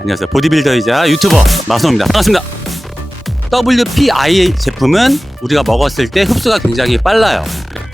안녕하세요. 보디빌더이자 유튜버 마성입니다. 반갑습니다. WPI 제품은 우리가 먹었을 때 흡수가 굉장히 빨라요.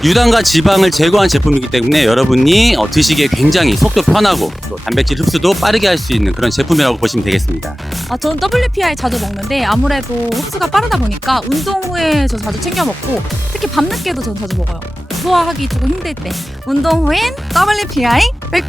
유당과 지방을 제거한 제품이기 때문에 여러분이 어, 드시기에 굉장히 속도 편하고 또 단백질 흡수도 빠르게 할 수 있는 그런 제품이라고 보시면 되겠습니다. 아, 저는 WPI 자주 먹는데 아무래도 흡수가 빠르다 보니까 운동 후에 저 자주 챙겨 먹고 특히 밤늦게도 전 자주 먹어요. 소화하기 조금 힘들 때. 운동 후엔 WPI 100%!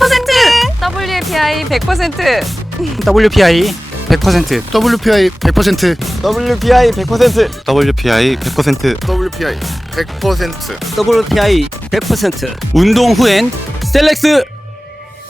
WPI 100% WPI 100% WPI 100% WPI 100% WPI 100% WPI 100% WPI 100% 운동 후엔 셀렉스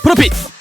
프로핏!